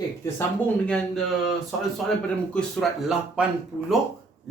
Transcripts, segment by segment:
Okey, kita sambung dengan uh, soalan-soalan pada muka surat 85.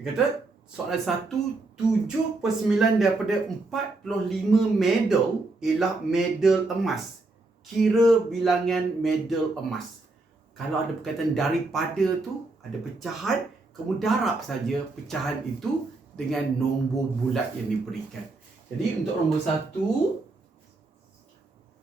Dia kata, soalan 1, 7 per 9 daripada 45 medal ialah medal emas. Kira bilangan medal emas. Kalau ada perkataan daripada tu, ada pecahan, kamu darab saja pecahan itu dengan nombor bulat yang diberikan. Jadi untuk nombor 1,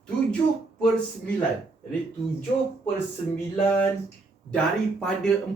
7 per 9. Jadi 7 per 9 daripada 45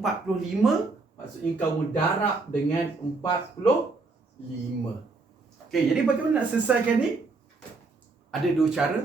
maksudnya kamu darab dengan 45. Okey, jadi bagaimana nak selesaikan ni? Ada dua cara.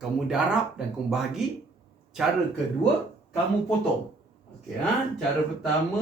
Kamu darab dan kamu bahagi. Cara kedua, kamu potong. Okey, ha? cara pertama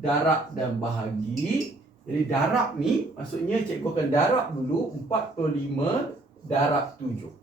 darab dan bahagi. Jadi darab ni maksudnya cikgu akan darab dulu 45 darab 7.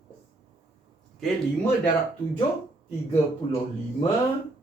Okey, 5 darab 7 35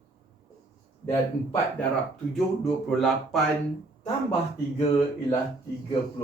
dan 4 darab 7 28 tambah 3 ialah 31.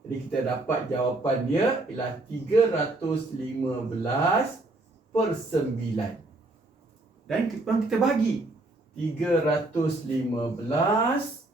Jadi kita dapat jawapan dia ialah 315 per 9. Dan kita, kita bagi 315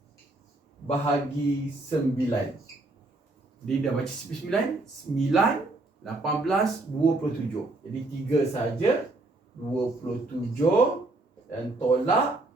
bahagi 9. Jadi dah baca 9, 9, 18, 27. Jadi 3 saja, 27 dan tolak.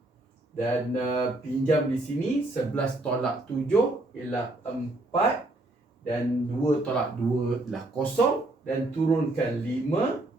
Dan uh, pinjam di sini 11 tolak 7 ialah 4 dan 2 tolak 2 ialah kosong. Dan turunkan 5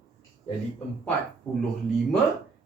jadi 45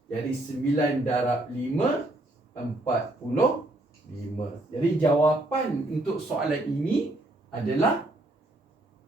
jadi 9 darab 5 45 jadi jawapan untuk soalan ini adalah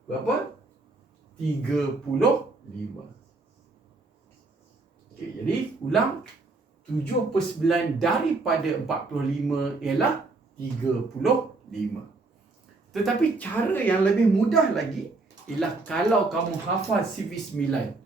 berapa 35 Okey, jadi ulang 7 per 9 daripada 45 ialah 35. Tetapi cara yang lebih mudah lagi ialah kalau kamu hafal CV 9.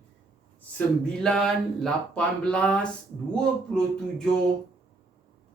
9, 18, 27,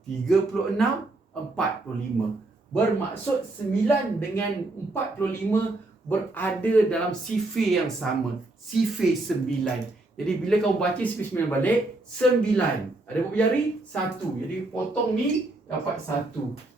36, 45. Bermaksud 9 dengan 45 berada dalam CV yang sama. CV 9. Jadi bila kau baca CV 9 balik, 9. Ada berapa jari? 1. Jadi potong ni dapat 1.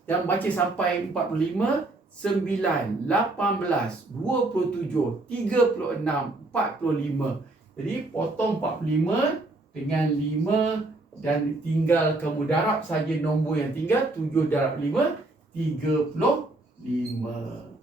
Dan baca sampai 45, 9, 18, 27, 36, 45. Jadi potong 45 dengan 5 dan tinggal kamu darab saja nombor yang tinggal 7 darab 5 35.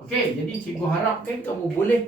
Okey, jadi cikgu harapkan kamu boleh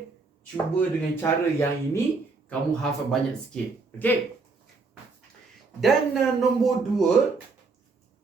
cuba dengan cara yang ini kamu hafal banyak sikit. Okey. Dan uh, nombor dua,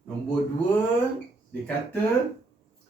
nombor dua, dia kata,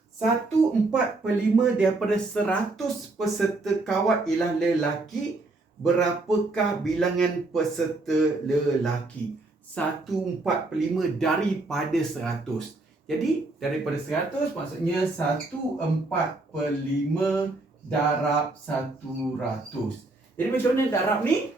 satu empat per lima daripada seratus peserta kawat ialah lelaki, berapakah bilangan peserta lelaki? Satu empat per lima daripada seratus. Jadi, daripada seratus maksudnya satu empat per lima darab satu ratus. Jadi macam mana darab ni?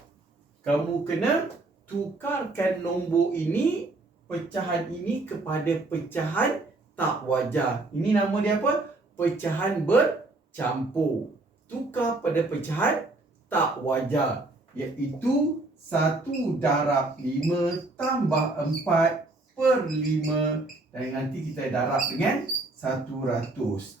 Kamu kena tukarkan nombor ini, pecahan ini kepada pecahan tak wajar. Ini nama dia apa? Pecahan bercampur. Tukar pada pecahan tak wajar. Iaitu 1 darab 5 tambah 4 per 5. Dan nanti kita darab dengan 100.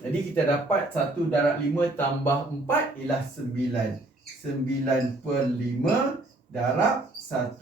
Jadi kita dapat 1 darab 5 tambah 4 ialah 9. 9 per 5 darab 100.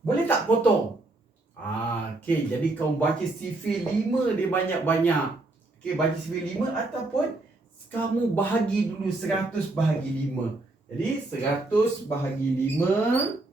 Boleh tak potong? Ah, okay. Jadi kau baca CV 5 dia banyak-banyak. Okay, baca CV 5 ataupun kamu bahagi dulu 100 bahagi 5. Jadi 100 bahagi 5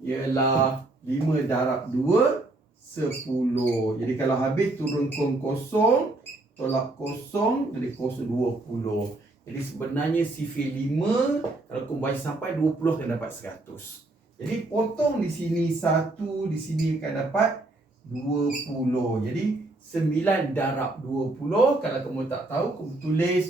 ialah 5 darab 2 10. Jadi kalau habis turun turunkan kosong, tolak kosong, jadi kosong 20. Jadi sebenarnya CV 5, kalau kau baca sampai 20 akan dapat 100. Jadi potong di sini 1, di sini akan dapat 20. Jadi 9 darab 20. Kalau kamu tak tahu, kamu tulis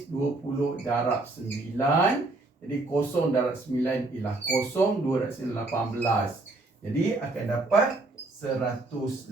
20 darab 9. Jadi kosong darab 9 ialah kosong, 2 darab 9 18. Jadi akan dapat 180.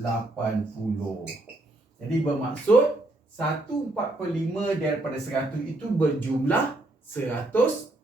Jadi bermaksud 1 4 per 5 daripada 100 itu berjumlah 180.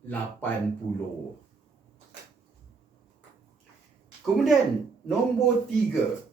Kemudian nombor 3.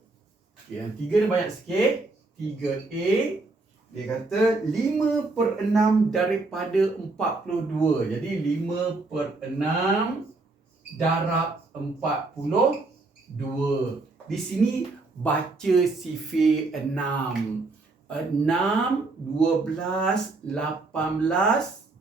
Okay, yang 3 ni banyak sikit. 3A dia kata 5 per 6 daripada 42. Jadi 5 per 6 darab 42. Di sini baca sifir 6. 6, 12, 18,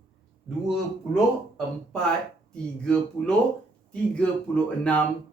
20, 4, 30, 36,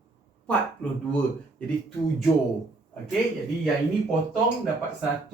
42. Jadi 7. Okey, jadi yang ini potong dapat 1,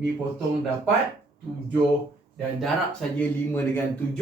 ini potong dapat 7 dan darab saja 5 dengan 7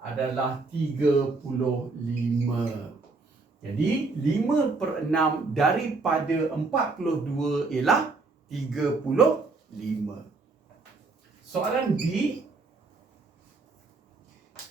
adalah 35. Jadi 5 per 6 daripada 42 ialah 35. Soalan B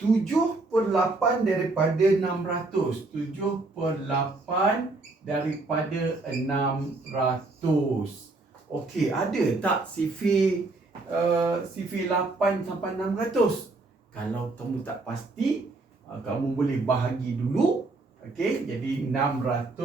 7 per 8 daripada 600 7 per 8 daripada 600 Okey, ada tak sifir uh, sifir 8 sampai 600? Kalau kamu tak pasti, uh, kamu boleh bahagi dulu. Okey, jadi 600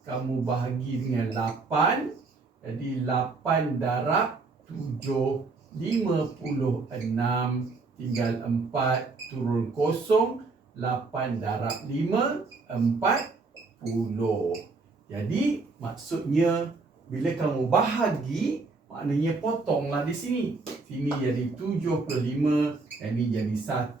kamu bahagi dengan 8 Jadi 8 darab 7 56 tinggal 4 turun kosong 8 darab 5 40 jadi maksudnya bila kamu bahagi maknanya potonglah di sini. Sini jadi 75 yang ni jadi 1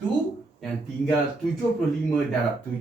yang tinggal 75 darab 7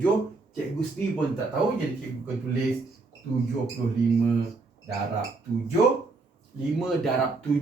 cikgu sendiri pun tak tahu jadi cikgu akan tulis 75 darab 7 5 darab 7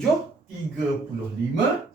35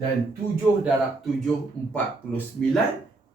dan 7 darab 7 49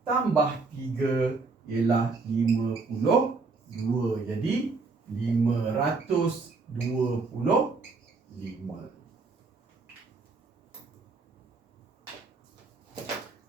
tambah 3 ialah 52 jadi 525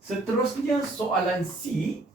Seterusnya soalan C.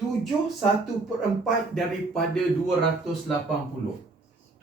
7 1 per 4 daripada 280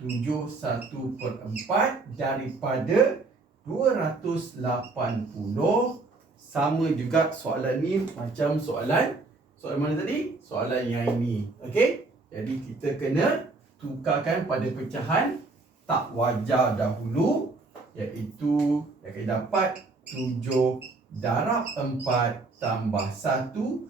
tujuh satu per empat daripada dua ratus lapan puluh sama juga soalan ni macam soalan soalan mana tadi? Soalan yang ini. Okey? Jadi kita kena tukarkan pada pecahan tak wajar dahulu iaitu yang kita dapat tujuh darab empat tambah satu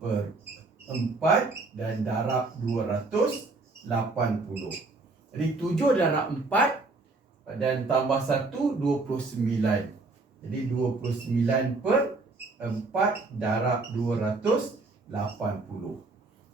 per empat dan darab dua ratus lapan puluh. Jadi 7 darab 4 dan tambah 1 29. Jadi 29 per 4 darab 280.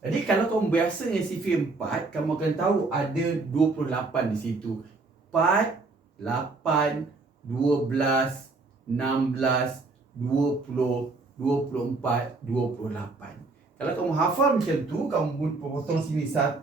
Jadi kalau kamu biasa dengan sifir 4, kamu akan tahu ada 28 di situ. 4, 8, 12, 16, 20, 24, 28. Kalau kamu hafal macam tu, kamu potong sini 1,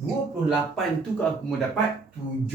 28 tu kamu dapat 7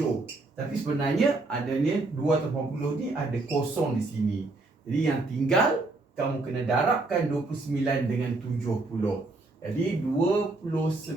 Tapi sebenarnya adanya 2 atau 40 ni ada kosong di sini. Jadi yang tinggal kamu kena darabkan 29 dengan 70 Jadi 29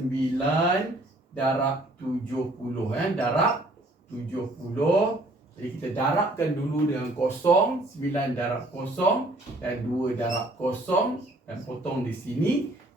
darab 70 eh? Darab 70 Jadi kita darabkan dulu dengan kosong 9 darab kosong Dan 2 darab kosong Dan potong di sini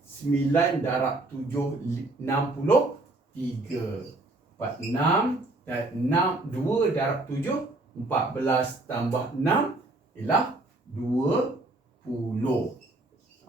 9 darab 7 60 tiga, empat, enam dan enam, dua darab tujuh, empat belas tambah enam ialah dua puluh.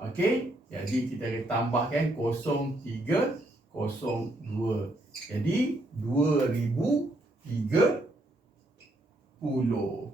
Okey, jadi kita akan tambahkan kosong tiga, kosong dua. Jadi dua ribu tiga puluh.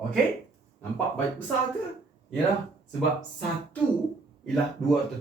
Okey. Nampak baik besar ke? Yalah, sebab satu ialah 280.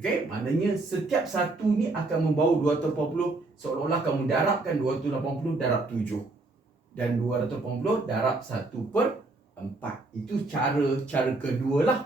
Okey, maknanya setiap satu ni akan membawa 280 seolah-olah kamu darabkan 280 darab 7. Dan 280 darab 1 per 4. Itu cara cara kedua lah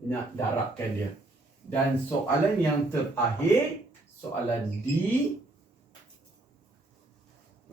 nak darabkan dia. Dan soalan yang terakhir, soalan D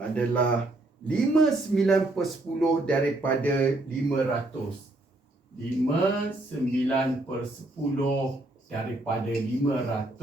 adalah 5 9 per 10 daripada 500 5 9 per 10 daripada 500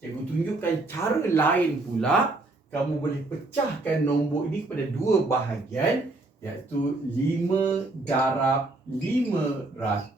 Cikgu tunjukkan cara lain pula Kamu boleh pecahkan nombor ini kepada dua bahagian Iaitu 5 darab 500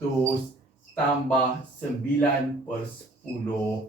tambah 9 per 10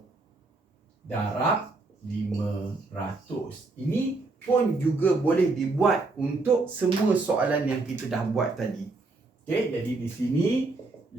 darab 500 Ini pun juga boleh dibuat untuk semua soalan yang kita dah buat tadi Okey, jadi di sini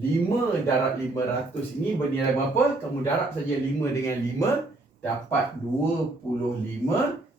5 darab 500 ini bernilai berapa? Kamu darab saja 5 dengan 5 dapat 25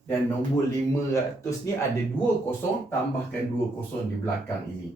dan nombor 500 ni ada 2 kosong tambahkan 2 kosong di belakang ini.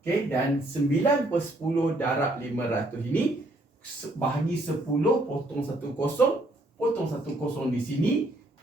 Okey dan 9 per 10 darab 500 ini bahagi 10 potong 1 kosong potong 1 kosong di sini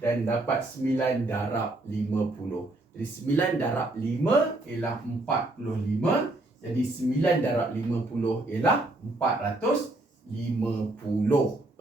dan dapat 9 darab 50. Jadi 9 darab 5 ialah 45 jadi 9 darab 50 ialah 450.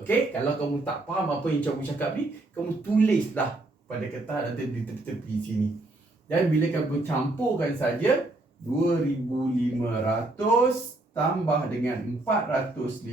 Okey, kalau kamu tak faham apa yang cikgu cakap ni, kamu tulislah pada kertas ada di tepi-tepi sini. Dan bila kamu campurkan saja 2500 tambah dengan 450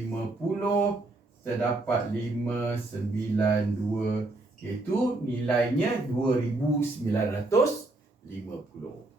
terdapat 592 iaitu nilainya 2950.